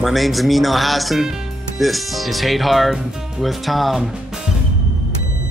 My name's Amin Elhassan. This is Hate Hard with Tom.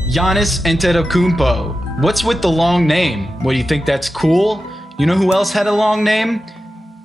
Giannis Antetokounmpo. What's with the long name? What do you think that's cool? You know who else had a long name?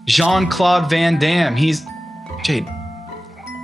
Jean Claude Van Damme. He's Jade.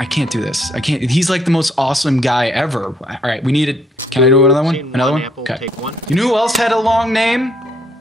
I can't do this. I can't. He's like the most awesome guy ever. All right, we need it. Can I do another one? Another one? Okay. You know who else had a long name?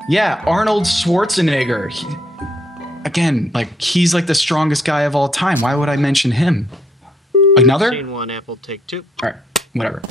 Yeah, Arnold Schwarzenegger. He, again, like he's like the strongest guy of all time. Why would I mention him? Another? Scene one, Apple, take two. All right, whatever.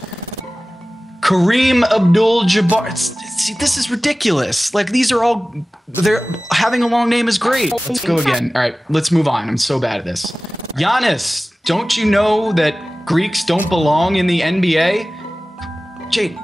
Kareem Abdul-Jabbar. See, this is ridiculous. Like these are all. They're having a long name is great. Let's go again. All right, let's move on. I'm so bad at this. Giannis. Don't you know that Greeks don't belong in the NBA? Jade.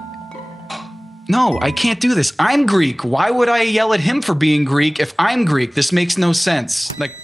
No, I can't do this. I'm Greek. Why would I yell at him for being Greek if I'm Greek? This makes no sense. Like,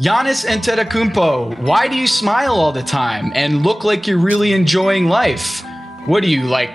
Giannis Antetokounmpo, why do you smile all the time and look like you're really enjoying life? What are you, like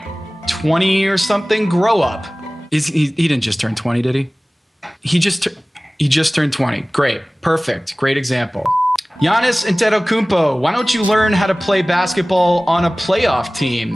20 or something? Grow up. Is he, he didn't just turn 20, did he? He just he just turned 20. Great. Perfect. Great example. Giannis Antetokounmpo, why don't you learn how to play basketball on a playoff team?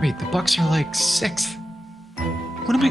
Wait, the Bucks are like sixth. What am I?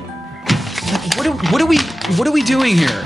What are, what are we? What are we doing here?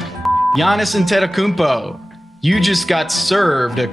Giannis and Antetokounmpo, you just got served a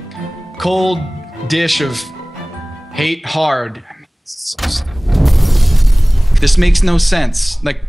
cold dish of hate hard. This makes no sense. Like,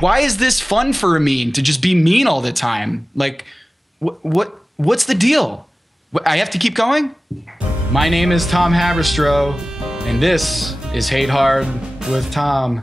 why is this fun for Amin to just be mean all the time? Like, what? What? What's the deal? I have to keep going? My name is Tom Haberstroh, and this is Hate Hard with Tom.